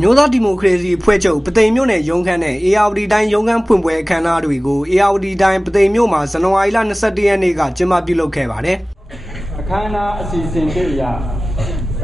မျိုးသားဒီမိုကရေစီအဖွဲ့ချုပ်ပသိမ်မြို့နယ်ရုံးခန်းနဲ့ ARD တိုင်းရုံးခန်းဖွင့်ပွဲအခမ်းအနားတွေကို ARD တိုင်းပသိမ်မြို့မှာဇန်နဝါရီလ22ရက်နေ့ကကျင်းပပြုလုပ်ခဲ့ပါတယ်။အခမ်းအနားအစီအစဉ်တွေအရ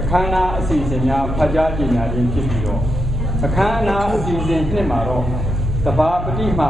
အခမ်းအနားအစီအစဉ်များဖတ်ကြားကြေညာခြင်းဖြစ်ပြီးတော့အခမ်းအနားအစီအစဉ်နှစ်မှာတော့တဘာပတိမှ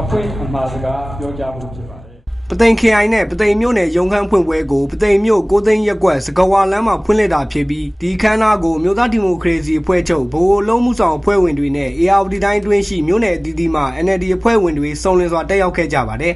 အဖွင့်အမှားစကားပြောကြားဖို့ဖြစ်ပါတယ် ပသိမ်ခရိုင်နဲ့ပသိမ်မြို့နယ်ရုံခန်းဖွင့်ပွဲကိုပသိမ်မြို့ကိုသိန်းရက်ကွက်စကဝါလမ်းမှာဖွင့်လှစ်တာဖြစ်ပြီးဒီခမ်းနားကိုမြို့သားဒီမိုကရေစီအဖွဲ့ချုပ်ဗဟိုလုံးမှုဆောင်အဖွဲ့ဝင်တွေနဲ့ ARD တိုင်းတွင်းရှိမြို့နယ်အသီးသီးမှ NLD အဖွဲ့ဝင်တွေစုံလင်စွာတက်ရောက်ခဲ့ကြပါတယ်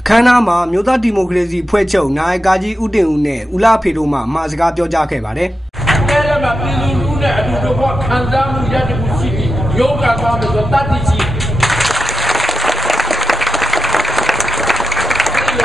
အခမ်းအနားမှာမြို့သားဒီမိုကရေစီဖွဲ့ချုပ်နိုင်ကာကြီးဦးတင်ဦးနဲ့ဦးလာဖေတို့မှမှာစကားပြောကြားခဲ့ပါတယ်။အဲဒါမှပြည်သူလူနဲ့အတူတူခံစားမှုရတဲ့မှုရှိပြီးယောဂသွားမယ်ဆိုတတ်သိရှိ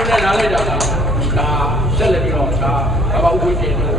နဲ့နား လိုက်တာဒါဆက်လက်ပြီးတော့ဒါအပေါင်းဝင်းတင်တယ်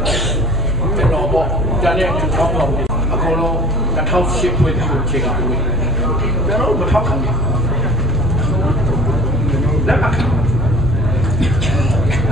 ကျွန်တော်ပေါ့တန်တဲ့ထောက်ပေါ့အကုန်လုံး2008ဖွဲ့ပြီးချိန်ကဝင်းကျွန်တော်တို့ထောက်ခံတယ်လက်မခံ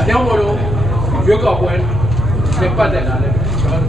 အကြောင်းမို့လို့ရွက်ကောက်ပွဲနဲ့ပတ်သက်တာလည်းကျွန်တော်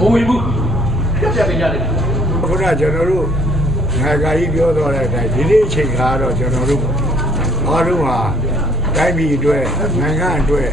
တို့မဝင်ဘူးပြပြပြရတယ်ခုနကျွန်တော်တို့ငါကကြီးပြောသွားတဲ့အတိုင်းဒီနေ့အချိန်ကတော့ကျွန်တော်တို့အားလုံးဟာ တိုင်းပြည်အတွက်နိုင်ငံအတွက်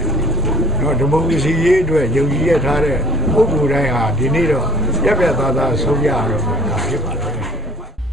တော့ဒီမိုကရေစီရေးအတွက်ယုံကြည်ရထားတဲ့ပုဂ္ဂိုလ်တိုင်းဟာဒီနေ့တော့ပြက်ပြက်သားသားဆုံးရတော့မှာဖြစ်ပါတယ်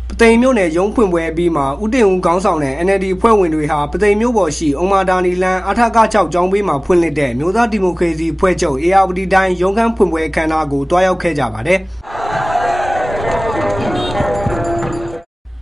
ပသိမ်မြို့နယ်ရုံးဖွင့်ပွဲအပြီးမှာဦးတင်ဦးခေါင်းဆောင်တဲ့ NLD ဖွဲ့ဝင်တွေဟာပသိမ်မြို့ပေါ်ရှိအုံမာဒါနီလန်အထက6ကျောင်းပေးမှာဖွင့်လှစ်တဲ့မြို့သားဒီမိုကရေစီဖွဲ့ချုပ် ARD တိုင်းရုံးခန်းဖွင့်ပွဲအခမ်းအနားကိုတွားရောက်ခဲ့ကြပါတယ်။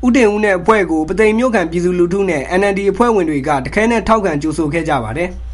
ဦးတင်ဦးနဲ့အဖွဲ့ကိုပသိမ်မြို့ခံပြည်သူလူထုနဲ့ NND အဖွဲ့ဝင်တွေက တခဲနဲ့ထောက်ခံကြိုးဆိုခဲ့ကြပါတယ်။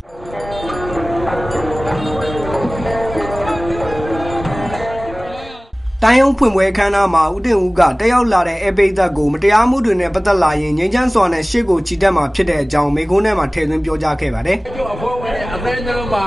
တိုင်းုံဖွင့်ပွဲခမ်းနားမှာဦးတင်ဦးကတက်ရောက်လာတဲ့အပိသက်ကိုမတရားမှုတွေနဲ့ပတ်သက်လာရင်ငြိမ်းချမ်းစွာနဲ့ရှေ့ကိုချီတက်မှာဖြစ်တဲ့အကြောင်းမိကုန်းထဲမှာထည့်သွင်းပြောကြားခဲ့ပါတယ်။ကျွန်တော်အဖွဲ့ဝင်အသေးနှလုံးမှာ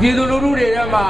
ပြည်သူလူထုတွေထဲမှာ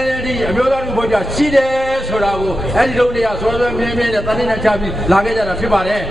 NLD အမျိုးသားလူဖွဲ့ကြရှိတယ်ဆိုတာကိုအဲ့ဒီလုံးတွေကဆွဲဆွဲမြင်းမြင်းနဲ့တန်းနေချပြီးလာခဲ့ကြတာဖြစ်ပါတယ်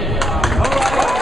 ဟုတ်ပါဘူး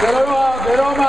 ကျွန်တော်တို့ဘယ်တော့မှ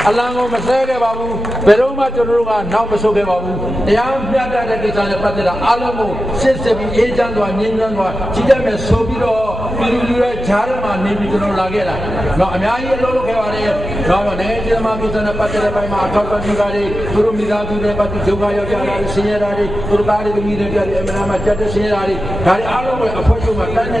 အလံကိုမဆဲခဲ့ပါဘူးဘယ်တော့မှကျွန်တော်တို့ကနောက်မဆုတ်ခဲ့ပါဘူးတရားမျှတတဲ့ကိစ္စနဲ့ပတ်သက်တာအားလုံးကိုစစ်စစ်ပြီးအေးချမ်းစွာငြိမ်းချမ်းစွာကြီးတတ်မယ်ဆိုပြီးတော့ပြည်သူလူထုရဲ့ဂျားထဲမှာနေပြီးကျွန်တော်လာခဲ့တာတော့အများကြီးအလုပ်လုပ်ခဲ့ပါတယ်တော့နိုင်ငံကြီးသမားကိစ္စနဲ့ပတ်သက်တဲ့ဘက်မှာအထောက်အပံ့ပြုတာတွေသူတို့မိသားစုတွေပတ်သက်ဒုက္ခရောက်ကြတာဆင်းရဲတာတွေသူတို့သားတွေမိတွေပြတယ်အမှန်တမ်းကြတဲ့ဆင်းရဲတာတွေဒါတွေအားလုံးကိုအဖွဲ့ချုပ်မှာတန်းနေ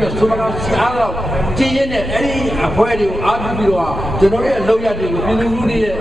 ပြီးဆိုမလားအားတော့ကြည်ရင်နဲ့အဲ့ဒီအဖွဲ့တွေကိုအားပြုပြီးတော့ကျွန်တော်ရဲ့အလုပ်ရတွေကိုပြည်သူလူထုရဲ့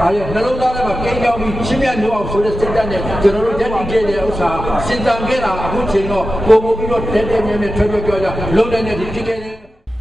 အားရနှလုံးသားထဲမှာကိန်းကြောင်းပြီးရှင်းပြလို့အောင်ဆိုတဲ့စိတ်ဓာတ်နဲ့ကျွန်တော်တို့ရည်တည်ခဲ့တဲ့ဥစ္စာစဉ်းစားခဲ့တာအခုချိန်တော့ပုံပုံပြီးတော့တဲတဲမြဲမြဲထွေးထွေးပြောကြလုံးတဲ့နဲ့ဒီဖြစ်ခဲ့တယ်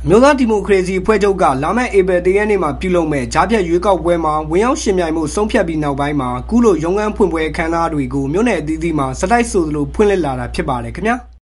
မြို့သားဒီမိုကရေစီဖွဲ့ချုပ်ကလာမယ့်ဧပြီတရက်နေ့မှာပြုလုပ်မဲ့ဂျားပြတ်ရွေးကောက်ပွဲမှာဝင်ရောက်ရှင်ပြိုင်မှုဆုံးဖြတ်ပြီးနောက်ပိုင်းမှာကုလိုရုံးခန်းဖွင့်ပွဲခမ်းနားတွေကိုမြို့နယ်အသီးသီးမှာစတိုက်ဆိုသလိုဖွင့်လှစ်လာတာဖြစ်ပါတယ်ခင်ဗျာ။